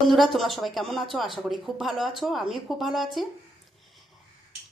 বন্ধুরা, তোমরা সবাই কেমন আছো? আশা করি খুব ভালো আছো, আমিও খুব ভালো আছি।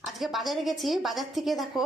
আজকে বাজারে গেছি, বাজার থেকে দেখো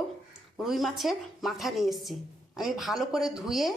রুই মাছের মাথা নিয়ে এসেছি। আমি ভালো করে ধুয়ে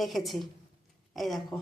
রেখেছি। এই দেখো।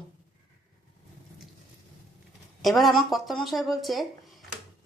এবার আমার কর্তামশাই বলছে,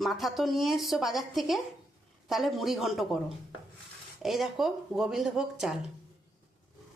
মাথা তো নিয়ে এসছো বাজার থেকে, তাহলে মুড়ি ঘন্ট করো। এই দেখো, গোবিন্দভোগ চাল।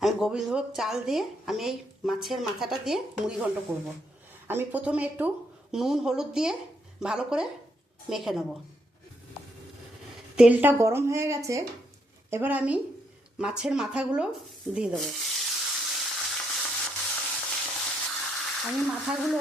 আমি গোবিন্দভোগ চাল দিয়ে, আমি এই মাছের মাথাটা দিয়ে মুড়ি ঘন্ট করব। আমি প্রথমে একটু নুন, হলুদ দিয়ে ভালো করে মেখে নেব। তেলটা গরম হয়ে গেছে, এবার আমি মাছের মাথাগুলো দিয়ে দেবো। আমি মাথাগুলো,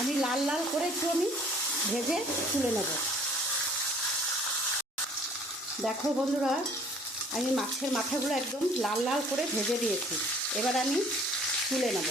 আমি লাল লাল করে একটু আমি ভেজে তুলে নেব। দেখো বন্ধুরা, আমি মাছের মাথাগুলো একদম লাল লাল করে ভেজে দিয়েছি। এবার আমি তুলে নেব।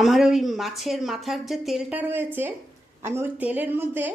আমার ওই মাছের মাথার যে তেলটা রয়েছে, আমি ওই তেলের মধ্যে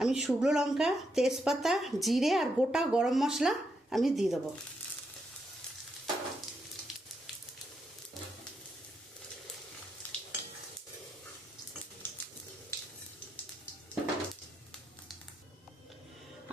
আমি শুকনো লঙ্কা, তেজপাতা, জিরে আর গোটা গরম মশলা আমি দিয়ে দেবো।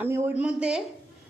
আমি ওর মধ্যে,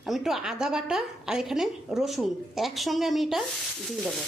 আমি একটু আদা বাটা আর এখানে রসুন, একসঙ্গে আমি এটা দিয়ে দেবো।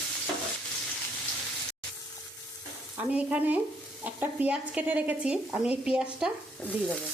আমি এখানে একটা পেঁয়াজ কেটে রেখেছি। আমি এই পেঁয়াজটা দিয়ে দেবো।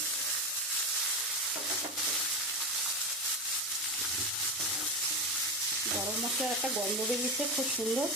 গরম মশলার একটা গন্ধ বেরিয়েছে, খুব সুন্দর।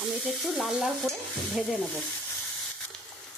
আমি এটা একটু লাল লাল করে ভেজে নেব।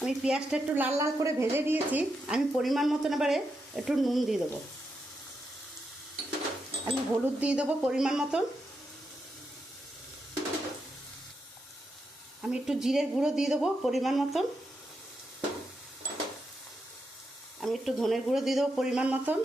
আমি পেঁয়াজটা একটু লাল লাল করে ভেজে দিয়েছি। আমি পরিমাণ মতন এবারে একটু নুন দিয়ে দেবো। আমি হলুদ দিয়ে দেবো পরিমাণ মতন। আমি একটু জিরের গুঁড়ো দিয়ে দেবো পরিমাণ মতন। আমি একটু ধনের গুঁড়ো দিয়ে দেবো পরিমাণ মতন।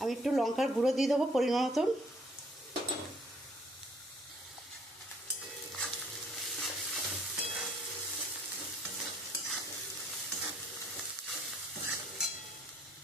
আমি একটু লঙ্কার গুঁড়ো দিয়ে দেবো পরিমাণ মতন।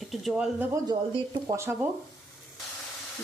একটু জল দেবো, জল দিয়ে একটু কষাবো।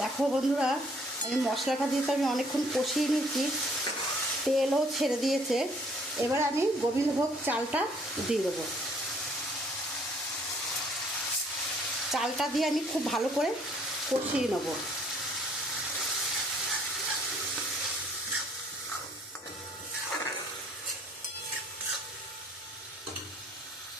দেখো বন্ধুরা আমি মশলাটা দিয়ে তো আমি অনেকক্ষণ কষিয়ে নিচ্ছি তেলও ছেড়ে দিয়েছে। এবার আমি গোবিন্দভোগ চালটা দিয়ে দেবো। চালটা দিয়ে আমি খুব ভালো করে কষিয়ে নেব।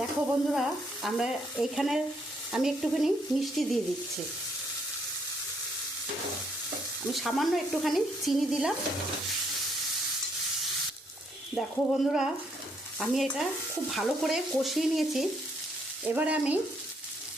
দেখো বন্ধুরা, আমরা এইখানে আমি একটুখানি মিষ্টি দিয়ে দিচ্ছি। আমি সামান্য একটুখানি চিনি দিলাম। দেখো বন্ধুরা, আমি এটা খুব ভালো করে কষিয়ে নিয়েছি। এবারে আমি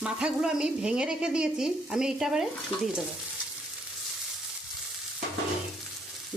মাথাগুলো আমি ভেঙে রেখে দিয়েছি, আমি এটা এবারে দিয়ে দেবো।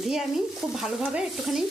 দিয়ে আমি খুব ভালোভাবে একটুখানি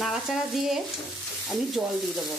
নাড়াচাড়া দিয়ে আমি জল দিয়ে দেবো।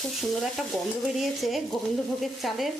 খুব সুন্দর একটা গন্ধ বেরিয়েছে গোবিন্দভোগের চালের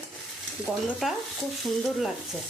গন্ধটা খুব সুন্দর লাগছে।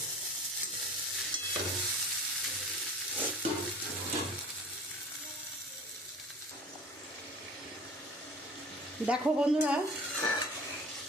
দেখো বন্ধুরা,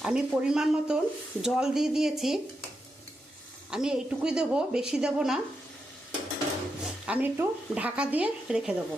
আমি পরিমাণ মতন জল দিয়ে দিয়েছি। আমি এইটুকুই দেবো, বেশি দেব না। আমি একটু ঢাকা দিয়ে রেখে দেবো।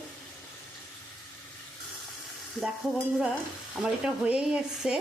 দেখো বন্ধুরা, আমার এটা হয়েই এসছে।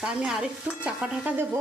তা আমি আরেকটু চাপা ঢাকা দেব।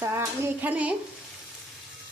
তা আমি এখানে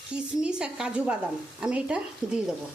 কিশমিশ আর কাজু বাদাম। আমি এটা দিয়ে দেবো।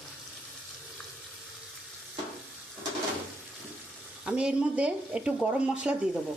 আমি এর মধ্যে একটু গরম মশলা দিয়ে দেবো।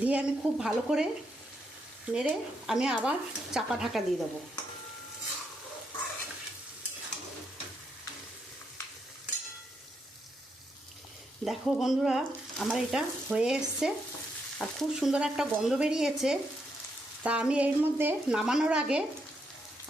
দিয়ে আমি খুব ভালো করে নেড়ে আমি আবার চাপা ঢাকা দিয়ে দেবো। দেখো বন্ধুরা, আমার এটা হয়ে এসছে আর খুব সুন্দর একটা গন্ধ বেরিয়েছে। তা আমি এর মধ্যে নামানোর আগে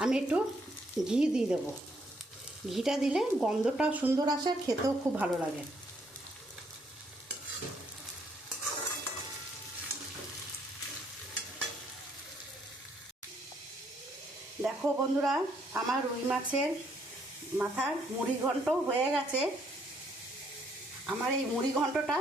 আমি একটু ঘি দিয়ে দেবো। ঘিটা দিলে গন্ধটাও সুন্দর আসে আর খেতেও খুব ভালো লাগে। দেখো বন্ধুরা, আমার রুই মাছের মাথার মুড়ি ঘন্ট হয়ে গেছে। আমার এই মুড়ি ঘন্টটা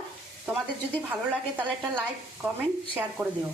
তোমাদের যদি ভালো লাগে তাহলে একটা লাইক, কমেন্ট, শেয়ার করে দিও।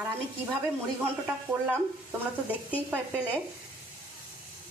আর আমি কীভাবে মুড়ি ঘন্টটা করলাম, তোমরা তো দেখতেই পাই পেলে।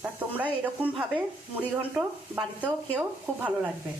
তা তোমরা এরকমভাবে মুড়ি ঘন্ট বাড়িতেও খেয়েও খুব ভালো লাগবে।